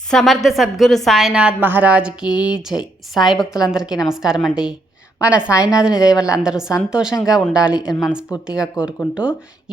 సమర్థ సద్గురు సాయినాథ్ మహారాజ్కి జై. సాయి భక్తులందరికీ నమస్కారం అండి. మన సాయినాథుని దయ వల్ల అందరూ సంతోషంగా ఉండాలి అని మనస్ఫూర్తిగా కోరుకుంటూ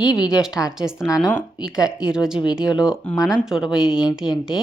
ఈ వీడియో స్టార్ట్ చేస్తున్నాను. ఇక ఈరోజు వీడియోలో మనం చూడబోయేది ఏంటి అంటే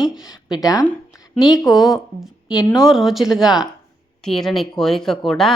బిడ్డ నీకు ఎన్నో రోజులుగా తీరని కోరిక కూడా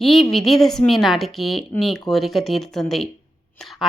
ఈ విధిదశమి నాటికి నీ కోరిక తీరుతుంది.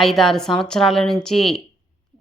ఐదారు సంవత్సరాల నుంచి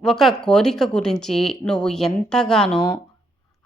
ఒక కోరిక గురించి నువ్వు ఎంతగానో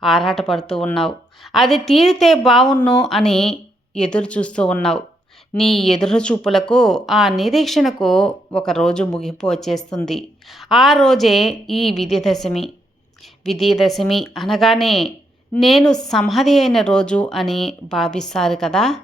ఆరాటపడుతూ ఉన్నావు. అది తీరితే బావున్ను అని ఎదురు చూస్తూ ఉన్నావు. నీ ఎదురు చూపులకు ఆ నిరీక్షణకు ఒకరోజు ముగింపు వచ్చేస్తుంది. ఆ రోజే ఈ విధిదశమి. విధిదశమి అనగానే నేను సమాధి అయిన రోజు అని భావిస్తారు కదా.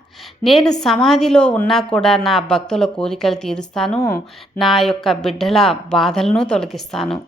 నేను సమాధిలో ఉన్నా కూడా నా భక్తుల కోరికలు తీరుస్తాను. నా యొక్క బిడ్డల బాధలను తొలగిస్తాను.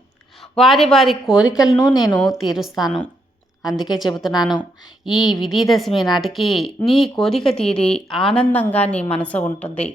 వారి వారి కోరికలను నేను తీరుస్తాను. అందుకే చెబుతున్నాను ఈ విధిదశమి నాటికి నీ కోరిక తీరి ఆనందంగా నీ మనసు ఉంటుంది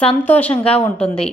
సంతోషంగా ఉంటుంది.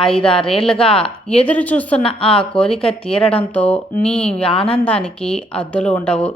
ఐదారేళ్ళుగా ఎదురు చూస్తున్న ఆ కోరిక తీరడంతో నీ ఆనందానికి అద్దులు ఉండవు.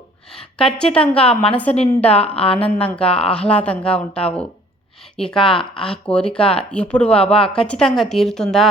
ఖచ్చితంగా మనసు నిండా ఆనందంగా ఆహ్లాదంగా ఉంటావు. ఇక ఆ కోరిక ఎప్పుడు బాబా? ఖచ్చితంగా తీరుతుందా?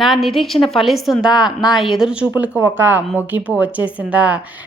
నా నిరీక్షణ ఫలిస్తుందా? నా ఎదురు చూపులకు ఒక ముగింపు వచ్చేసిందా?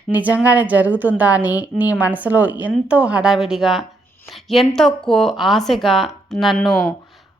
నిజంగానే జరుగుతుందా అని నీ మనసులో ఎంతో హడావిడిగా ఎంతో కో ఆశగా నన్ను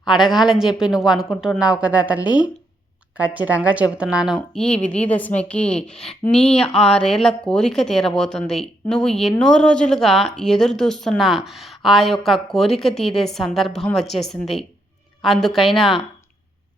అడగాలని చెప్పి నువ్వు అనుకుంటున్నావు కదా తల్లి? ఖచ్చితంగా చెబుతున్నాను. ఈ విధిదశమికి నీ ఆరేళ్ళ కోరిక తీరబోతుంది. నువ్వు ఎన్నో రోజులుగా ఎదురు చూస్తున్న ఆ యొక్క కోరిక తీరే సందర్భం వచ్చేసింది. అందుకైనా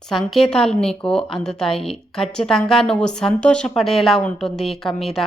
సంకేతాలు నీకు అందుతాయి. ఖచ్చితంగా నువ్వు సంతోషపడేలా ఉంటుంది ఇక మీద.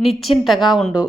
నిశ్చింతగా ఉండు.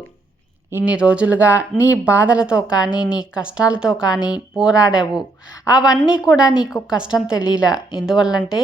ఇన్ని రోజులుగా నీ బాధలతో కానీ నీ కష్టాలతో కానీ పోరాడావు. అవన్నీ కూడా నీకు కష్టం తెలియలా. ఎందువల్లంటే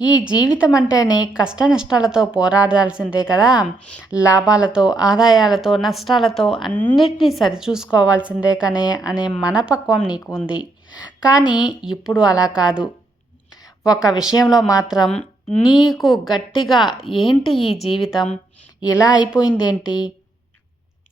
ఈ జీవితం అంటేనే కష్ట నష్టాలతో పోరాడాల్సిందే కదా. లాభాలతో ఆదాయాలతో నష్టాలతో అన్నిటినీ సరిచూసుకోవాల్సిందే కనే అనే మనపక్వం నీకు ఉంది. కానీ ఇప్పుడు అలా కాదు. ఒక విషయంలో మాత్రం నీకు గట్టిగా ఏంటి ఈ జీవితం? ఇలా అయిపోయిందేంటి?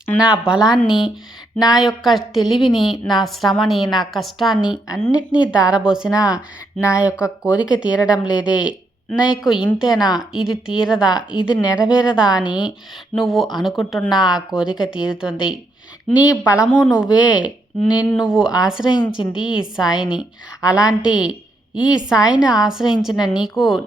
నా బలాన్ని నా యొక్క తెలివిని నా శ్రమని నా కష్టాన్ని అన్నిటినీ దారబోసినా నా యొక్క కోరిక తీరడం లేదే. నీకు ఇంతేనా? ఇది తీరదా? ఇది నెరవేరదా అని నువ్వు అనుకుంటున్న ఆ కోరిక తీరుతుంది. నీ బలము నువ్వే. నిన్ను ఆశ్రయించింది ఈ సాయిని. అలాంటి ఈ సాయిని ఆశ్రయించిన నీకు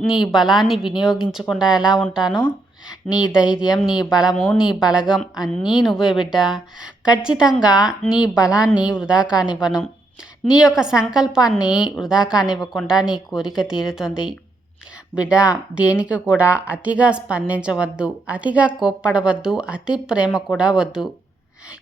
నీ బలాన్ని వినియోగించకుండా ఎలా ఉంటాను? నీ ధైర్యం నీ బలము నీ బలగం అన్నీ నువ్వే బిడ్డ. ఖచ్చితంగా నీ బలాన్ని వృధా కానివ్వను. నీ యొక్క సంకల్పాన్ని వృధా కానివ్వకుండా నీ కోరిక తీరుతుంది. బిడ్డ దేనికి కూడా అతిగా స్పందించవద్దు అతిగా కోప్పడవద్దు అతి ప్రేమ కూడా వద్దు.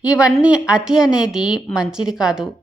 ఇవన్నీ అతి అనేది మంచిది కాదు.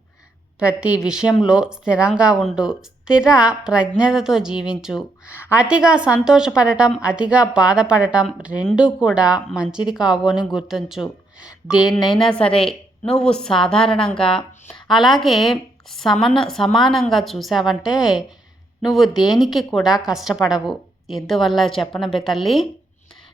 ప్రతి విషయంలో స్థిరంగా ఉండు స్థిర ప్రజ్ఞతతో జీవించు. అతిగా సంతోషపడటం అతిగా బాధపడటం రెండూ కూడా మంచిది కావు అని గుర్తుంచు. దేన్నైనా సరే నువ్వు సాధారణంగా అలాగే సమన సమానంగా చూసావంటే నువ్వు దేనికి కూడా కష్టపడవు. ఎందువల్ల చెప్పనబే తల్లి?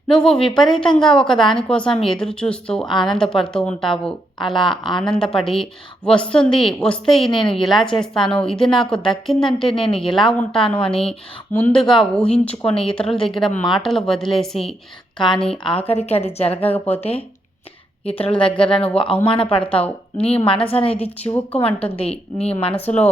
నువ్వు విపరీతంగా ఒక దానికోసం ఎదురు చూస్తూ ఆనందపడుతూ ఉంటావు. అలా ఆనందపడి వస్తుంది వస్తే నేను ఇలా చేస్తాను ఇది నాకు దక్కిందంటే నేను ఇలా ఉంటాను అని ముందుగా ఊహించుకొని ఇతరుల దగ్గర మాటలు వదిలేసి కానీ ఆఖరికి అది జరగకపోతే ఇతరుల దగ్గర నువ్వు అవమానపడతావు. నీ మనసు అనేది చివుక్కుమంటుంది. నీ మనసులో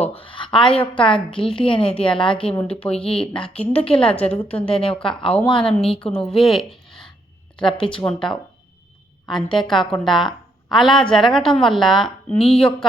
ఆ యొక్క గిల్టీ అనేది అలాగే ఉండిపోయి నాకెందుకు ఇలా జరుగుతుంది అనే ఒక అవమానం నీకు నువ్వే రప్పించుకుంటావు. అంతేకాకుండా అలా జరగటం వల్ల నీ యొక్క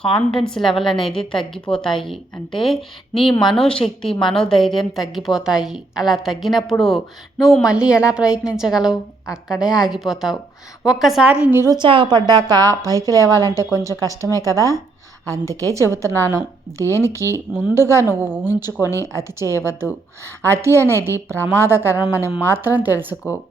కాన్ఫిడెన్స్ లెవెల్ అనేది తగ్గిపోతాయి. అంటే నీ మనోశక్తి మనోధైర్యం తగ్గిపోతాయి. అలా తగ్గినప్పుడు నువ్వు మళ్ళీ ఎలా ప్రయత్నించగలవు? అక్కడే ఆగిపోతావు. ఒక్కసారి నిరుత్సాహపడ్డాక పైకి లేవాలంటే కొంచెం కష్టమే కదా? అందుకే చెబుతున్నాను దేనికి ముందుగా నువ్వు ఊహించుకొని అతి చేయవద్దు. అతి అనేది ప్రమాదకరమని మాత్రం తెలుసుకో.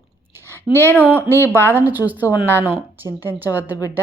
నేను నీ బాధను చూస్తూ ఉన్నాను. చింతించవద్దు బిడ్డ.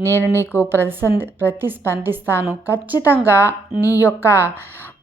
నేను నీకు ప్రతిసంది ప్రతిస్పందిస్తాను. ఖచ్చితంగా నీ యొక్క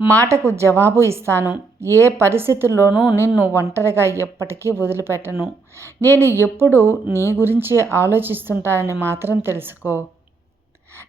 మాటకు జవాబు ఇస్తాను. ఏ పరిస్థితుల్లోనూ నిన్ను ఒంటరిగా ఎప్పటికీ వదిలిపెట్టను. నేను ఎప్పుడు నీ గురించి ఆలోచిస్తుంటానని మాత్రం తెలుసుకో.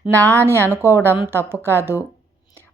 నా అని అనుకోవడం తప్పు కాదు.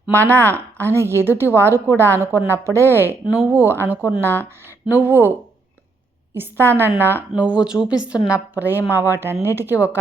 మన అని ఎదుటి వారు కూడా అనుకున్నప్పుడే నువ్వు అనుకున్న నువ్వు ఇస్తానన్న నువ్వు చూపిస్తున్న ప్రేమ వాటన్నిటికీ ఒక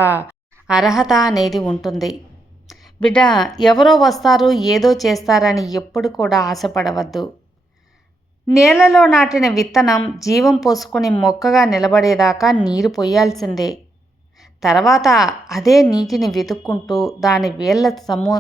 అర్హత అనేది ఉంటుంది. బిడ్డ ఎవరో వస్తారు ఏదో చేస్తారని ఎప్పుడు కూడా ఆశపడవద్దు. నేలలో నాటిన విత్తనం జీవం పోసుకొని మొక్కగా నిలబడేదాకా నీరు పొయ్యాల్సిందే తర్వాత అదే నీటిని వెతుక్కుంటూ దాని వేళ్ళ సమూ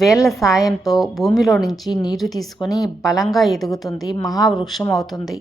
వేళ్ళ సాయంతో భూమిలో నుంచి నీరు తీసుకొని బలంగా ఎదుగుతుంది మహావృక్షం అవుతుంది.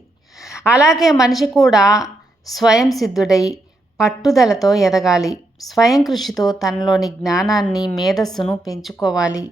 అలాగే మనిషి కూడా స్వయం సిద్ధుడై పట్టుదలతో ఎదగాలి. స్వయం కృషితో తనలోని జ్ఞానాన్ని మేధస్సును పెంచుకోవాలి.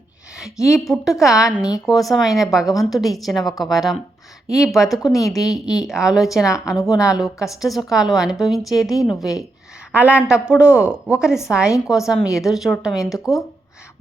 ఈ పుట్టుక నీకోసమైన భగవంతుడు ఇచ్చిన ఒక వరం. ఈ బతుకు నీది ఈ ఆలోచన అనుగుణాలు కష్టసుఖాలు అనుభవించేది నువ్వే. అలాంటప్పుడు ఒకరి సాయం కోసం ఎదురు చూడటం ఎందుకు?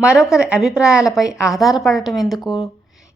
మరొకరి అభిప్రాయాలపై ఆధారపడటం ఎందుకు?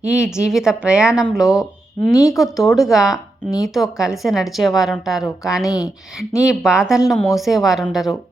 ఈ జీవిత ప్రయాణంలో నీకు తోడుగా నీతో కలిసి నడిచేవారుంటారు. కానీ నీ బాధలను మోసేవారుండరు.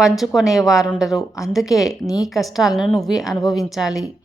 పంచుకునేవారుండరు. అందుకే నీ కష్టాలను నువ్వు అనుభవించాలి.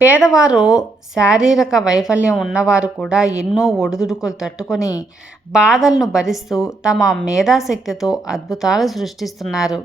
పేదవారు శారీరక వైఫల్యం ఉన్నవారు కూడా ఎన్నో ఒడిదుడుకులు తట్టుకొని బాధలను భరిస్తూ తమ మేధాశక్తితో అద్భుతాలు సృష్టిస్తున్నారు.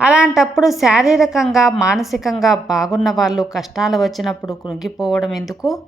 అలాంటప్పుడు శారీరకంగా మానసికంగా బాగున్న వాళ్ళు కష్టాలు వచ్చినప్పుడు కృంగిపోవడం ఎందుకు?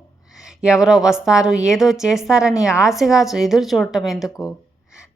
ఎవరో వస్తారు ఏదో చేస్తారని ఆశగా ఎదురు చూడటం ఎందుకు?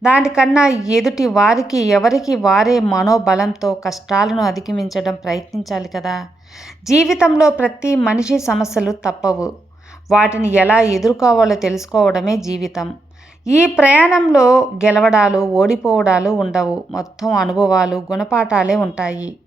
దానికన్నా ఎదుటి వారికి ఎవరికి వారే మనోబలంతో కష్టాలను అధిగమించడం ప్రయత్నించాలి కదా. జీవితంలో ప్రతి మనిషి సమస్యలు తప్పవు. వాటిని ఎలా ఎదుర్కోవాలో తెలుసుకోవడమే జీవితం. ఈ ప్రయాణంలో గెలవడాలు ఓడిపోవడాలు ఉండవు. మొత్తం అనుభవాలు గుణపాఠాలే ఉంటాయి.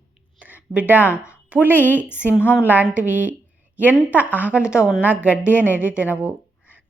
బిడ్డ పులి సింహం లాంటివి ఎంత ఆకలితో ఉన్నా గడ్డి అనేది తినవు.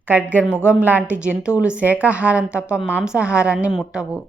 ఖడ్గర్ ముఖం లాంటి జంతువులు శాకాహారం తప్ప మాంసాహారాన్ని ముట్టవు.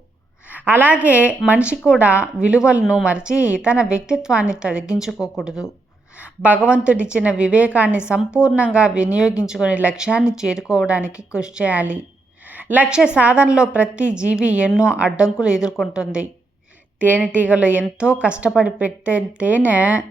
అలాగే మనిషి కూడా విలువలను మరిచి తన వ్యక్తిత్వాన్ని తగ్గించుకోకూడదు. భగవంతుడిచ్చిన వివేకాన్ని సంపూర్ణంగా వినియోగించుకొని లక్ష్యాన్ని చేరుకోవడానికి కృషి చేయాలి. లక్ష్య సాధనలో ప్రతి జీవి ఎన్నో అడ్డంకులు ఎదుర్కొంటుంది. తేనెటీగలు ఎంతో కష్టపడి పెట్టే తేనె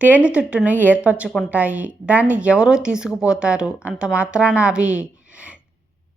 తేనెతుట్టును ఏర్పరచుకుంటాయి. దాన్ని ఎవరో తీసుకుపోతారు. అంత మాత్రాన అవి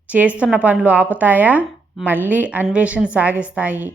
చేస్తున్న పనులు ఆపుతాయా? మళ్ళీ అన్వేషణ సాగిస్తాయి.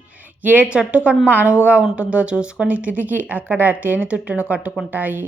ఏ చెట్టు కనుమ అనువుగా ఉంటుందో చూసుకొని తిరిగి అక్కడ తేనెతుట్టును కట్టుకుంటాయి.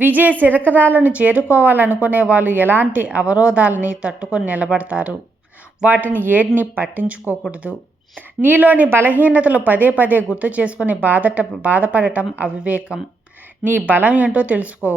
విజయ శిరకరాలను చేరుకోవాలనుకునే వాళ్ళు ఎలాంటి అవరోధాలని తట్టుకొని నిలబడతారు? వాటిని ఏడిని పట్టించుకోకూడదు. నీలోని బలహీనతలు పదే పదే గుర్తు చేసుకుని బాధట బాధపడటం అవివేకం. నీ బలం ఏంటో తెలుసుకో.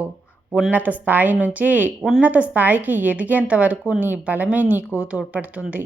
ఉన్నత స్థాయి నుంచి ఉన్నత స్థాయికి ఎదిగేంత వరకు నీ బలమే నీకు తోడ్పడుతుంది.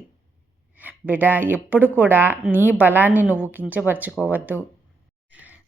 బిడ్డ ఎప్పుడు కూడా నీ బలాన్ని నువ్వు కించపరచుకోవద్దు.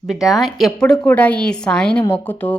బిడ్డ ఎప్పుడు కూడా ఈ సాయిని మొక్కుతూ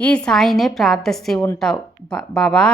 ఈ సాయినే ప్రార్థిస్తూ ఉంటావు. బాబా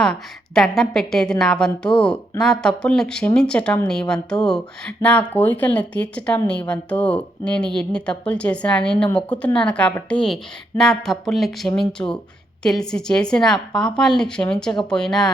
దండం పెట్టేది నా వంతు నా తప్పుల్ని క్షమించటం నీ వంతు నా కోరికల్ని తీర్చటం నీ వంతు. నేను ఎన్ని తప్పులు చేసినా నిన్ను మొక్కుతున్నాను కాబట్టి నా తప్పుల్ని క్షమించు. తెలిసి చేసిన పాపాలని క్షమించకపోయినా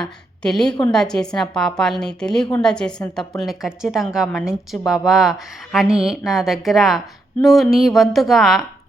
తెలియకుండా చేసిన పాపాలని తెలియకుండా చేసిన తప్పుల్ని ఖచ్చితంగా మన్నించు బాబా అని నా దగ్గర నువ్వు నీ వంతుగా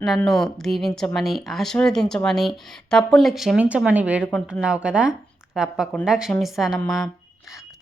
నన్ను దీవించమని ఆశీర్వదించమని తప్పుల్ని క్షమించమని వేడుకుంటున్నావు కదా? తప్పకుండా క్షమిస్తానమ్మా.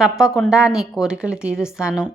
తప్పకుండా నీ కోరికలు తీరుస్తాను.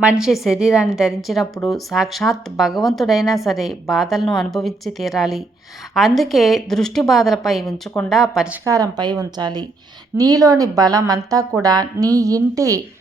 మనిషి శరీరాన్ని ధరించినప్పుడు సాక్షాత్ భగవంతుడైనా సరే బాధలను అనుభవించి తీరాలి. అందుకే దృష్టి బాధలపై ఉంచకుండా పరిష్కారంపై ఉంచాలి. నీలోని బలం అంతా కూడా నీ ఇంటి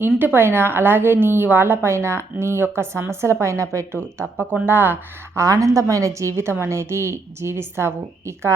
ఇంటిపైన అలాగే నీ వాళ్ళపైన నీ యొక్క సమస్యలపైన పెట్టు. తప్పకుండా ఆనందమైన జీవితం అనేది జీవిస్తావు. ఇక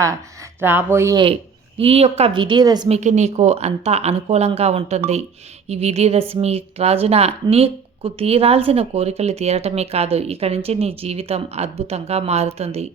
రాబోయే ఈ యొక్క విజయదశమికి నీకు అంతా అనుకూలంగా ఉంటుంది. ఈ విజయదశమి రాజున నీ తీరాల్సిన కోరికలు తీరటమే కాదు ఇక నుంచి నీ జీవితం అద్భుతంగా మారుతుంది.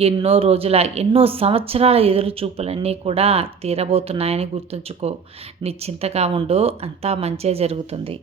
ఎన్నో రోజుల ఎన్నో సంవత్సరాల ఎదురు చూపులన్నీ కూడా తీరబోతున్నాయని గుర్తుంచుకో. నిశ్చింతగా ఉండు అంతా మంచే జరుగుతుంది.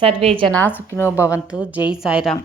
సర్వే జనా సుఖినో భవంతు. జై సాయిరామ్.